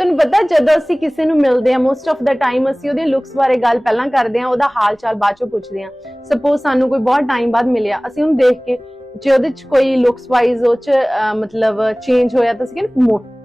ਤੁਹਾਨੂੰ ਪਤਾ ਜਦੋਂ ਅਸੀਂ ਕਿਸੇ ਨੂੰ ਮਿਲਦੇ ਆ ਮੋਸਟ ਆਫ ਦਾ ਟਾਈਮ ਅਸੀਂ ਉਹਦੇ ਲੁੱਕਸ ਬਾਰੇ ਗੱਲ ਪਹਿਲਾਂ ਕਰਦੇ ਆ ਉਹਦਾ ਹਾਲ ਚਾਲ ਬਾਅਦ ਚੋਂ ਪੁੱਛਦੇ ਆ ਸਪੋਜ਼ ਸਾਨੂੰ ਕੋਈ ਬਹੁਤ ਟਾਈਮ ਬਾਅਦ ਮਿਲਿਆ, ਅਸੀਂ ਉਹਨੂੰ ਦੇਖ ਕੇ ਜੇ ਉਹਦੇ ਚ ਕੋਈ ਲੁੱਕਸ ਵਾਈਜ਼ ਉਹ ਚ ਮਤਲਬ ਚੇਂਜ ਹੋਇਆ ਤਾਂ ਅਸੀਂ ਕਹਿੰਦੇ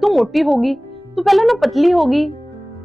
ਤੂੰ ਮੋਟੀ ਹੋ ਗਈ, ਤੂੰ ਪਹਿਲਾਂ ਨਾ ਪਤਲੀ ਹੋ ਗਈ।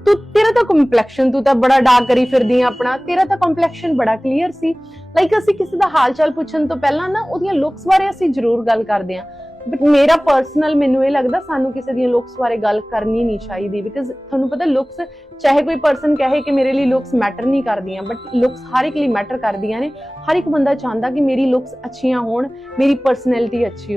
ਤੂੰ, ਤੇਰਾ ਤਾਂ ਕੰਪਲੈਕਸ਼ਨ ਤੂੰ ਤਾਂ ਬੜਾ ਡਾਰਕ ਕਰੀ ਫਿਰਦੀ ਆ ਆਪਣਾ, ਤੇਰਾ ਤਾਂ ਕੰਪਲੈਕਸ਼ਨ ਬੜਾ ਕਲੀਅਰ ਸੀ। ਲਾਈਕ ਅਸੀਂ ਕਿਸੇ ਦਾ ਹਾਲ ਚਾਲ ਪੁੱਛਣ ਤੋਂ ਪਹਿਲਾਂ ਨਾ ਉਹਦੀਆਂ ਲੁੱਕਸ ਬਾਰੇ ਅਸੀਂ ਜ਼ਰੂਰ ਗੱਲ ਕਰਦੇ ਆ। ਬਟ ਮੇਰਾ ਪਰਸਨਲ ਮੈਨੂੰ ਇਹ ਲੱਗਦਾ ਸਾਨੂੰ ਕਿਸੇ ਦੀਆਂ ਲੁੱਕਸ ਬਾਰੇ ਗੱਲ ਕਰਨੀ ਨਹੀਂ ਚਾਹੀਦੀ ਬਿਕਾਜ਼ ਤੁਹਾਨੂੰ ਪਤਾ ਲੁੱਕਸ ਚਾਹੇ ਕੋਈ ਪਰਸਨ ਕਹੇ ਕਿ ਮੇਰੇ ਲਈ ਲੁੱਕਸ ਮੈਟਰ ਨਹੀਂ ਕਰਦੀਆਂ ਬਟ ਲੁੱਕਸ ਹਰ ਇੱਕ ਲਈ ਮੈਟਰ ਕਰਦੀਆਂ ਨੇ। ਹਰ ਇੱਕ ਬੰਦਾ ਚਾਹੁੰਦਾ ਕਿ ਮੇਰੀ ਲੁੱਕਸ ਅੱਛੀਆਂ ਹੋਣ, ਮੇਰੀ ਪਰਸਨੈਲਿਟੀ ਅੱਛੀ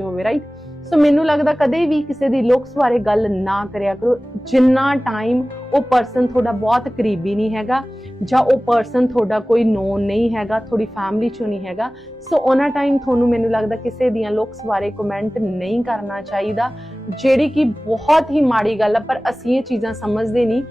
ਹੋਵੇ ਰਾਈਟ ਸੋ ਮੈਨੂੰ ਲੱਗਦਾ ਕਦੇ ਵੀ ਕਿਸੇ ਦੀ ਲੁਕਸ ਬਾਰੇ ਗੱਲ ਨਾ ਕਰਿਆ ਕਰੋ। ਜਿੰਨਾ ਟਾਈਮ ਉਹ ਪਰਸਨ ਤੁਹਾਡਾ ਬਹੁਤ ਕਰੀਬੀ ਨਹੀਂ ਹੈਗਾ, ਜਾਂ ਉਹ ਪਰਸਨ ਤੁਹਾਡਾ ਕੋਈ ਨੋਨ ਨਹੀਂ ਹੈਗਾ, ਤੁਹਾਡੀ ਫੈਮਿਲੀ ਚੋਂ ਨਹੀਂ ਹੈਗਾ। ਸੋ ਉਹਨਾਂ ਟਾਈਮ ਤੁਹਾਨੂੰ ਮੈਨੂੰ ਲੱਗਦਾ ਕਿਸੇ ਦੀਆਂ ਲੁਕਸ ਬਾਰੇ ਕਮੈਂਟ ਨਹੀਂ ਕਰਨਾ ਚਾਹੀਦਾ, ਜਿਹੜੀ ਕਿ ਬਹੁਤ ਹੀ ਮਾੜੀ ਗੱਲ ਆ, ਪਰ ਅਸੀਂ ਇਹ ਚੀਜ਼ਾਂ ਸਮਝਦੇ ਨਹੀਂ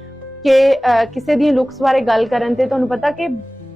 ਕਿ ਕਿਸੇ ਦੀਆਂ ਲੁਕਸ ਬਾਰੇ ਗੱਲ ਕਰਨ ਤੇ ਤੁਹਾਨੂੰ ਪਤਾ ਕਿ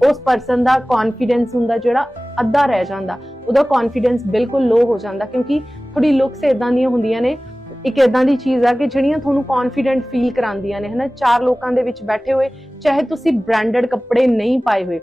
ਉਸ ਪਰਸਨ ਦਾ ਕੌਨਫੀਡੈਂਸ ਹੁੰਦਾ ਜਿਹੜਾ ਅੱਧਾ ਰਹਿ ਜਾਂਦਾ। ਉਹਦਾ ਕੌਨਫੀਡੈਂਸ ਬਿਲਕੁਲ ਲੋ ਹੋ ਜਾਂਦਾ ਕਿਉਂਕਿ ਥੋੜੀ ਲੁੱਕਸ ਇਦਾਂ ਦੀਆਂ ਹੁੰਦੀਆਂ ਨੇ। ਇੱਕ ਇਦਾਂ ਦੀ ਚੀਜ਼ ਆ ਕਿ ਜਿਹੜੀਆਂ ਤੁਹਾਨੂੰ ਕੌਨਫੀਡੈਂਟ ਫੀਲ ਕਰਾਉਂਦੀਆਂ ਨੇ, ਹਨਾ? ਚਾਰ ਲੋਕਾਂ ਦੇ ਵਿੱਚ ਬੈਠੇ ਹੋਏ, ਚਾਹੇ ਤੁਸੀਂ ਬ੍ਰਾਂਡਡ ਕੱਪੜੇ ਨਹੀਂ ਪਾਏ ਹੋਏ।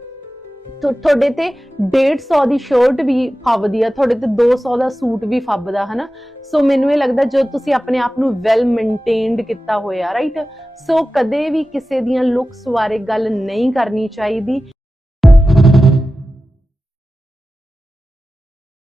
ਤੁਹਾਡੇ ਤੇ 150 ਦੀ ਸ਼ਰਟ ਵੀ ਫੱਬਦੀ ਆ, ਤੁਹਾਡੇ ਤੇ 200 ਦਾ ਸੂਟ ਵੀ ਫੱਬਦਾ, ਹਨਾ? ਸੋ ਮੈਨੂੰ ਇਹ ਲੱਗਦਾ ਜਦੋਂ ਤੁਸੀਂ ਆਪਣੇ ਆਪ ਨੂੰ ਵੈਲ ਮੇਨਟੇਨਡ ਕੀਤਾ ਹੋਇਆ ਰਾਈਟ ਸੋ ਕਦੇ ਵੀ ਕਿਸੇ ਦੀਆਂ ਲੁੱਕਸ ਬਾਰੇ ਗੱਲ ਨਹੀਂ ਕਰਨੀ ਚਾਹੀਦੀ।